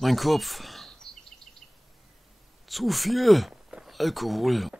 Mein Kopf. Zu viel Alkohol.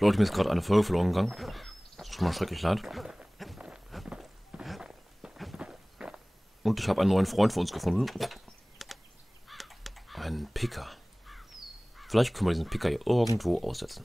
Leute, mir ist gerade eine Folge verloren gegangen. Ist schon mal schrecklich leid. Und ich habe einen neuen Freund für uns gefunden. Einen Picker. Vielleicht können wir diesen Picker hier irgendwo aussetzen.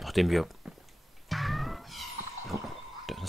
Nachdem wir...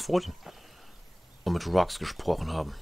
Freundin. Und mit Rux gesprochen haben.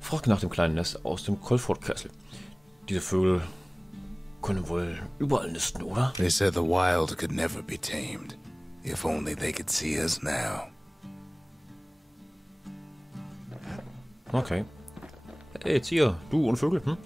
Fragt nach dem kleinen Nest aus dem Colford-Kessel. Diese Vögel können wohl überall nisten, oder? They said the wild could never be tamed. If only they could see us now. Okay. Hey, jetzt hier, du und Vögel, hm?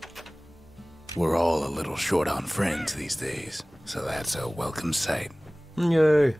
We're all a little short on friends these days, so that's a welcome sight. Yay.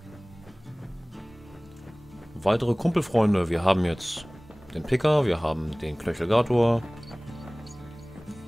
Weitere Kumpelfreunde. Wir haben jetzt den Picker, wir haben den Knöchelgator,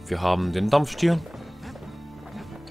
wir haben den Dampfstier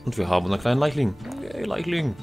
und wir haben unseren kleinen Leichling. Yay, Leichling.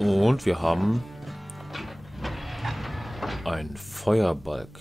Und wir haben ein Feuerbalg.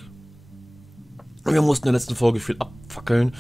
Wir mussten in der letzten Folge viel abfackeln,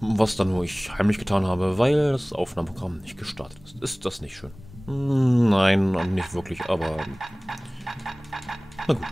was dann nur ich heimlich getan habe, weil das Aufnahmeprogramm nicht gestartet ist. Ist das nicht schön? Nein, nicht wirklich, aber... Na gut.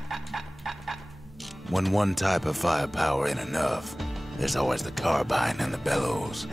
When one type of firepower ain't enough, there's always the carbine and the bellows.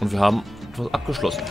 Und wir haben etwas abgeschlossen.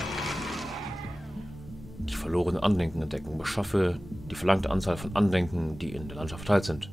Die verlorenen Andenken entdecken. Beschaffe die verlangte Anzahl von Andenken, die in der Landschaft verteilt sind.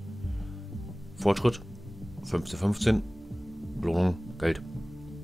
Fortschritt 1515. Belohnung Geld.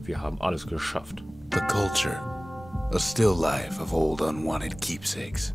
Wir haben alles geschafft. The culture. A still life of old unwanted keepsakes.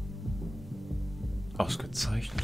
Ausgezeichnet.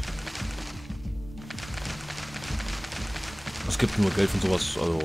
Es gibt nur Geld und sowas, also.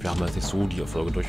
Wir haben jetzt nicht so die Erfolge durch.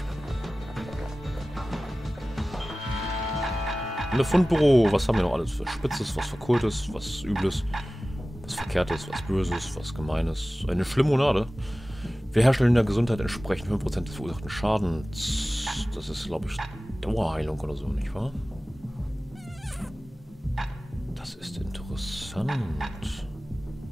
Eine Fundbüro, was haben wir noch alles für Spitzes, was Verkultes, was Übles, was Verkehrtes, was Böses, was Gemeines. Eine Schlimonade. Wir herstellen in der Gesundheit entsprechend 5% des verursachten Schadens. Das ist, glaube ich, Dauerheilung oder so, nicht wahr? Das ist interessant.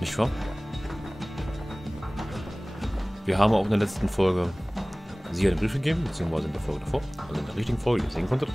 Nicht wahr? Wir haben auch in der letzten Folge sie einen Brief gegeben, beziehungsweise in der Folge davor, also in der richtigen Folge, die ihr sehen konntet.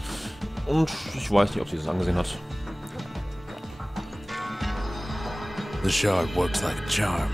Und ich weiß nicht, ob sie das angesehen hat. The shard works like a charm.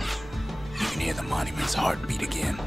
You can hear the monument's heartbeat again.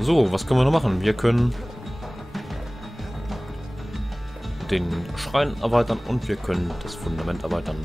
So, was können wir noch machen? Wir können den Schrein erweitern und wir können das Fundament erweitern.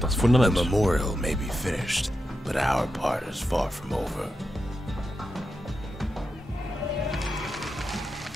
Das The Fundament. memorial may be finished, but our part is far from over.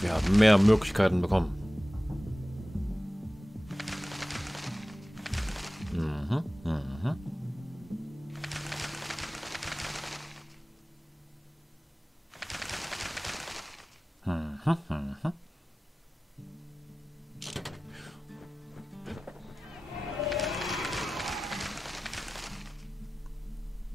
Wir haben mehr Möglichkeiten bekommen.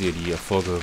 Sehe, die Erfolge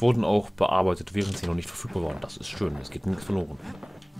wurden auch bearbeitet, während sie noch nicht verfügbar waren. Das ist schön, es geht nichts verloren.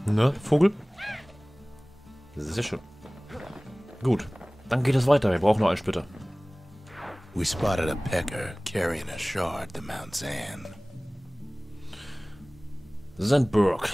Ne, Vogel? Sehr schön. Gut, dann geht es weiter. Wir brauchen noch einen Splitter. We spotted a pecker carrying a shard to Mount Zan. Sandberg.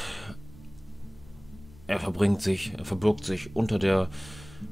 Er verbringt sich, er verbirgt sich unter der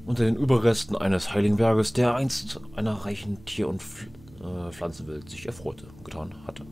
unter den Überresten eines heiligen Berges, der einst einer reichen Tier- und Pfl äh, Pflanzenwelt sich erfreute und getan hatte.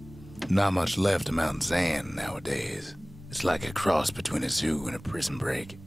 Not much left of Mount Zan nowadays. It's like a cross between a zoo and a prison break.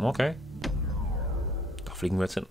Okay. Da fliegen wir jetzt hin.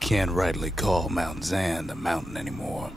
Can't rightly call Mount Zan the mountain anymore.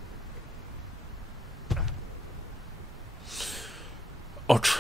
Ouch.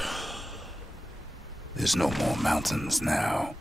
There's no more mountains now.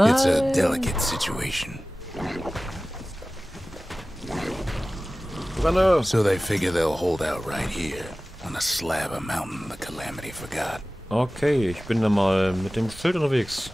It's a delicate situation. Brenne! Uh, so they figure they'll hold out right here, on a slab of mountain the Calamity forgot. Okay, ich bin da mal mit dem Schild unterwegs.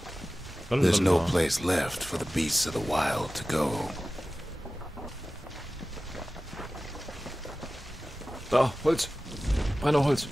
There's no place left for the beasts of the wild to go. Da, Holz. Ah, Brenner Holz.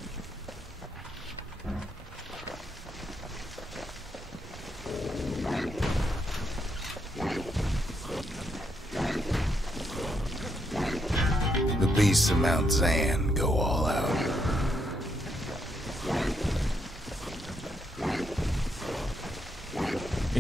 The beasts of Mount Zan go all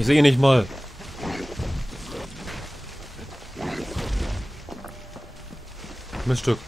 Ich sehe nicht mal. Miststück.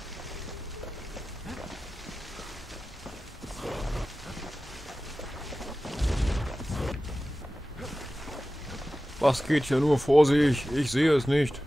Was geht hier nur vor sich? Ich sehe es nicht.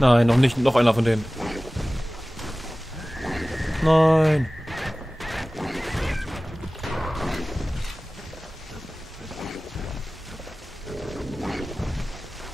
Nein, noch nicht. Noch einer von denen. Nein.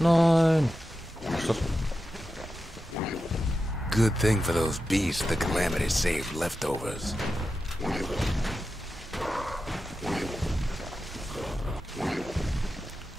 Nein. Was ist das? Good thing for those beasts the Calamity saved leftovers.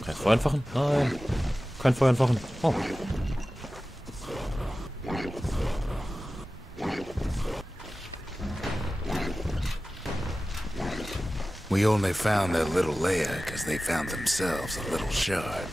Kein Feuer entfachen? Nein. Kein Feuer entfachen. Oh. We only found that little lair because they found themselves a little shard.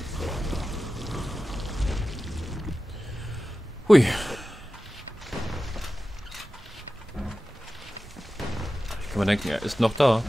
Hui. Ich kann mir denken, er ist noch da.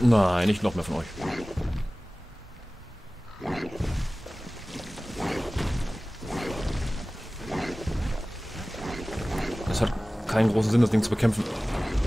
Nein, nicht noch mehr von euch. Es hat keinen großen Sinn, das Ding zu bekämpfen.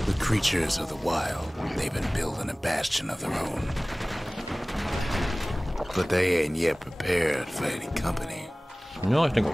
The creatures of the wild, they've been building a bastion of their own. But they ain't yet prepared for any company. Ja, ich denke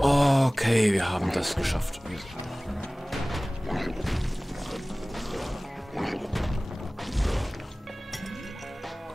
auch. Okay, wir haben das geschafft.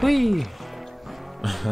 Hui.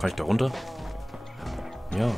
Kann ich da runter? Ja.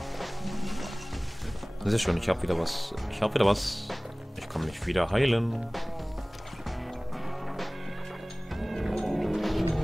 Sehr schön, ich habe wieder was. Ich habe wieder was. Mich wieder heilen.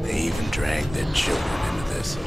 They even dragged their children into this.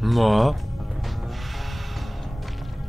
Na.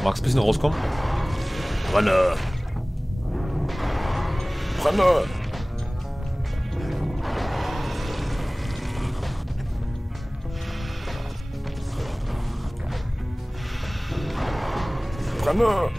Magst ein bisschen rauskommen? Brenne! Brenne! Brenne!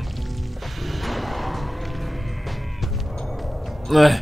Nee.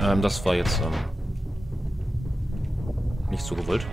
Ähm, das war jetzt, ähm, nicht so gewollt.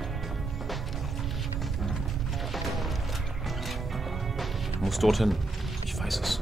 Ich muss dorthin. Ich weiß es.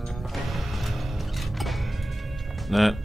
Ne.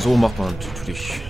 So macht man natürlich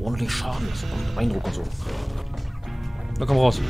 ordentlich Schaden. Das ist ein Eindruck und so. Na komm raus.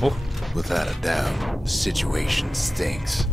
Hoch. Without a doubt, the situation stinks.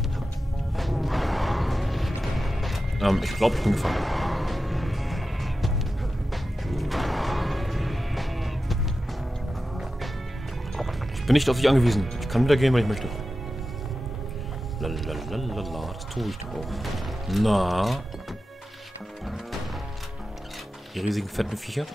Ähm, ich glaube, ich bin gefangen. Bin nicht auf dich angewiesen. Ich kann wieder gehen, wenn ich möchte. Lalalala, das tue ich doch auch. Na. Die riesigen fetten Viecher.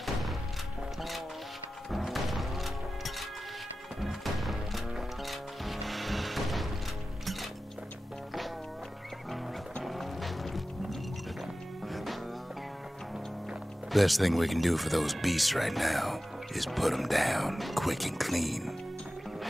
Best thing we can do for those beasts right now is put them down quick and clean.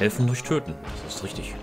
Helfen durch Töten. Das ist richtig.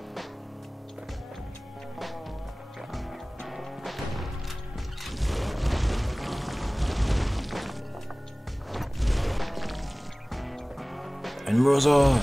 Ein Mörser!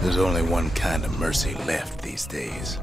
There's only one kind of mercy left these days.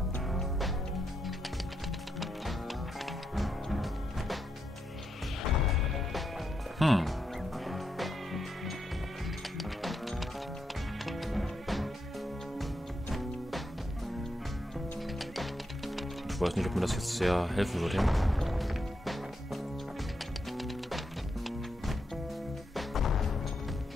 Helfen würde.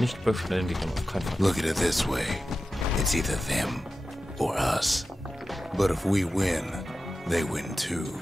Nicht bei schnellen Gegnern, auf keinen Fall. Look at it this way. It's either them or us. But if we win, they win too.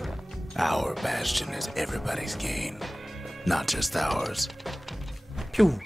Our bastion is everybody's gain. Not just ours. Piu.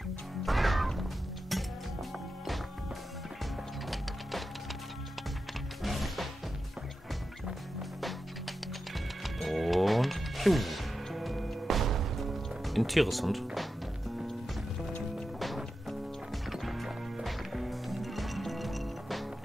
Interessant.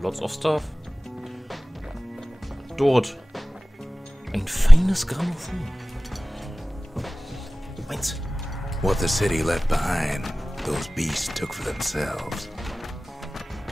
Lots of stuff. Dort. Ein feines Grammophon. Meins. What the city left behind, those beasts took for themselves.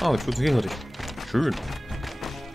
Ah, jetzt wird gegenseitig. Schön.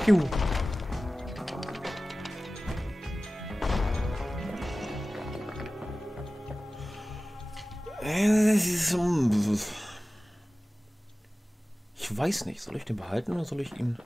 Piu. Weiß nicht. Soll ich den behalten oder soll ich ihn...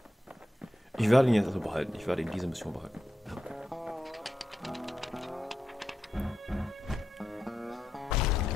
Ich werde ihn jetzt also behalten. Ich werde ihn diese Mission behalten.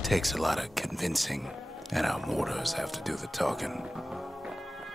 Takes a lot of convincing, and our mortars have to do the talking.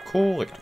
Korrekt.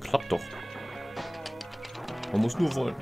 Klappt doch. Man muss nur wollen.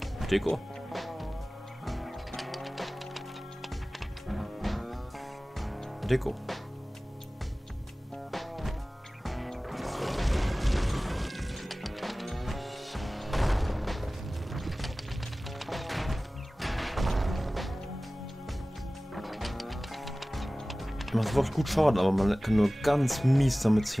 Gut Schaden, aber man kann nur ganz mies damit.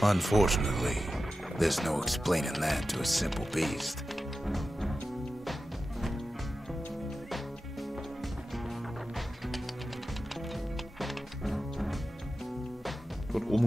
Unfortunately, there's no explaining that to a simple beast.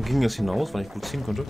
Ging es hinaus, weil ich gut ziehen konnte.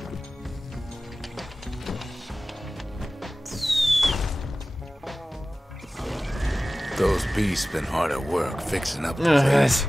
Those beasts been hard at work fixing up the place.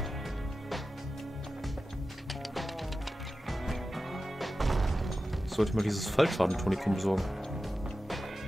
Ich sollte mal dieses Fallschaden-Tonikum besorgen.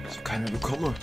Dass ich keine bekomme.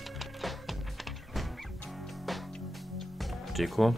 Deko.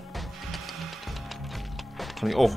Kann ich auch.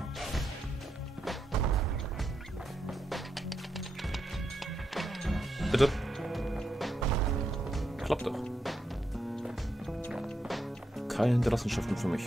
Hinterlassenschaften für mich.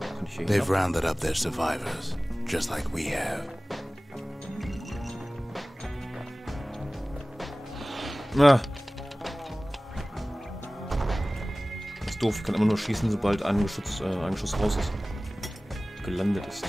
Kann ich hier They've rounded up their survivors, just like we have. Na. Das ist doof, ich kann immer nur schießen, sobald ein, Geschütz, äh, ein Geschoss raus ist. Gelandet ist.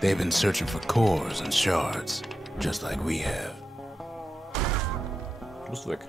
They've been searching for cores and shards, just like we have. Du bist weg.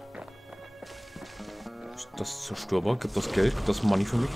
Das zerstörbar? Gibt das Geld? Gibt das Money für mich?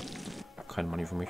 Kein Money für mich.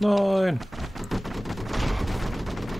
Nein!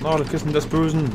Na, das Kissen des Bösen!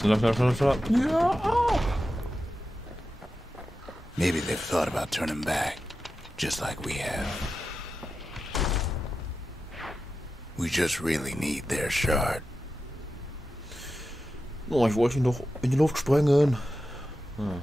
Schneller, schneller, schneller, schneller. Ja! au! Maybe they've thought about turning back, just like we have. We just really need their shard. Oh, ich wollte ihn doch in die Luft sprengen. Hm.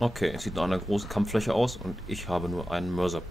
Okay, es sieht nach einer großen Kampffläche aus und ich habe nur einen Mörser.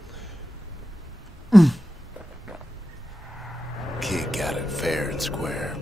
Kid got it fair and square.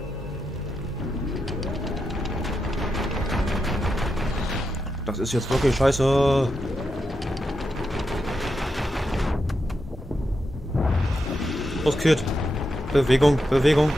Das ist jetzt wirklich scheiße. Los, Kid. Bewegung, Bewegung.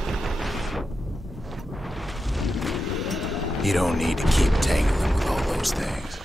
You don't need to keep tangling with all those things.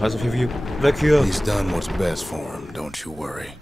Hier wie weg hier. He's done what's best for him, don't you worry.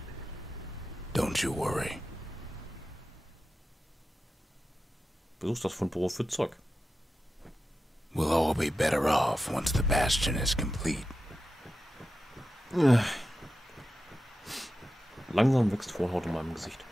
Don't you worry. Besuchst das Fundbüro für Zeug. We'll all be better off once the bastion is complete. Langsam wächst Vorhaut in meinem Gesicht.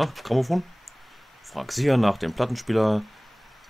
Na, Grammophon? Frag Sia nach dem Plattenspieler,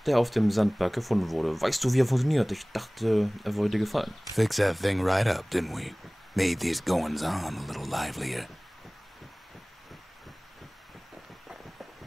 der auf dem Sandberg gefunden wurde. Weißt du, wie er funktioniert? Ich dachte, er wollte dir gefallen. Fix that thing right up, didn't we? Made these goings on a little livelier.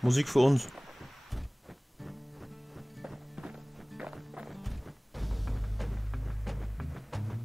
Musik für uns.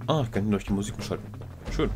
Ah, ich kann durch die Musik schalten. Schön.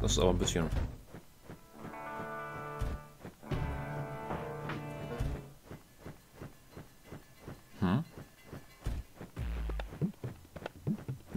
Das ist aber ein bisschen...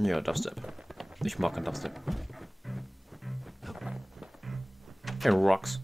Ja, Dubstep. Ich mag kein Dubstep. Hey, Rocks.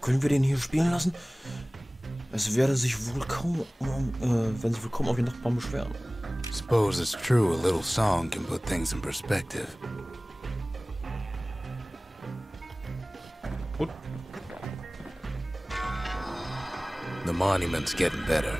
Können wir den hier spielen lassen? Es werde sich wohl kaum, äh, wenn sich wohl kaum auf die Nachbarn beschweren. Suppose it's true a little song can put things in perspective. Gut. The monument's getting better.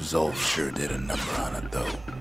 Zolf sure did a number on it, though.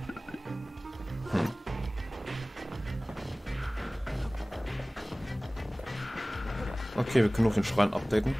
Okay, wir können noch den Schrein updaten.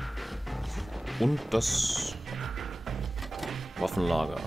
Und das Waffenlager.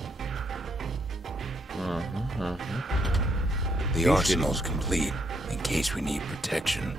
The arsenal's complete, in case we need protection.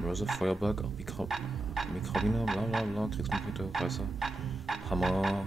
Mörser, Feuerberg, Mikra Mikrabiner, bla bla bla, Kriegsmachete, Weißer, Hammer.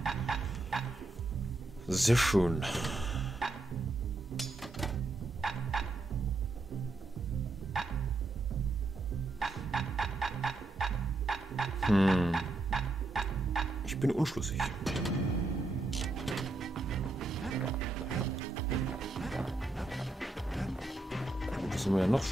Sehr schön.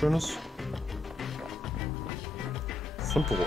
Schönes? Von Büro.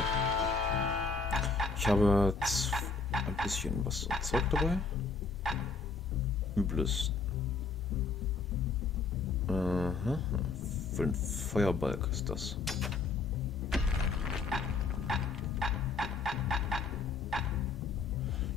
Ich habe ein bisschen was Zeug dabei. Übles. Aha. Für den Feuerbalg ist das.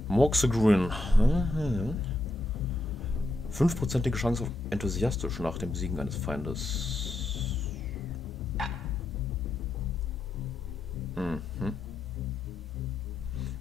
Moxegrin. Fünfprozentige Chance auf enthusiastisch nach dem Siegen eines Feindes.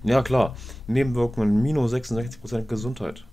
Ja klar, Nebenwirkungen minus 66% Gesundheit.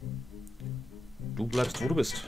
Du bleibst, wo du bist.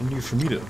In die Schmiede.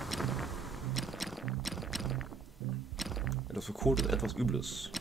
Das verkohlt ist etwas Übles.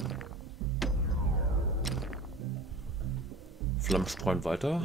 Flammen streuen weiter.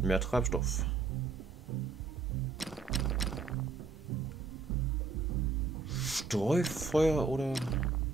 Mehr Treibstoff. Streufeuer oder...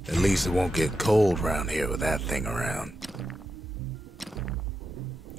At least it won't get cold round here with that thing around.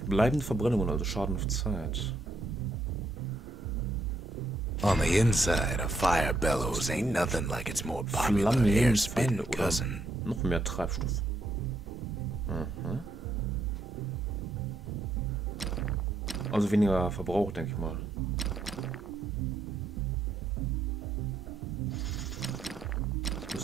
Bleibende Verbrennungen, also Schaden auf Zeit. On the inside, a fire bellows ain't nothing like its more popular air oder cousin. noch mehr Treibstoff. Mhm. Also weniger Verbrauch, denke ich mal.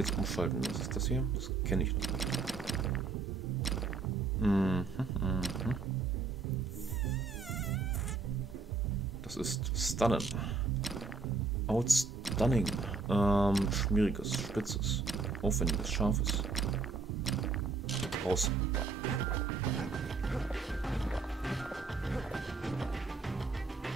Ich jetzt umschalten. Was ist das hier? Das kenne ich nicht. Mhm, mhm. Das ist Stunnen. Outstunning. Ähm, schwieriges, spitzes, aufwendiges, scharfes. Raus.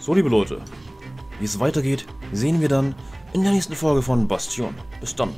So, liebe Leute, wie es weitergeht, sehen wir dann in der nächsten Folge von Bastion. Bis dann.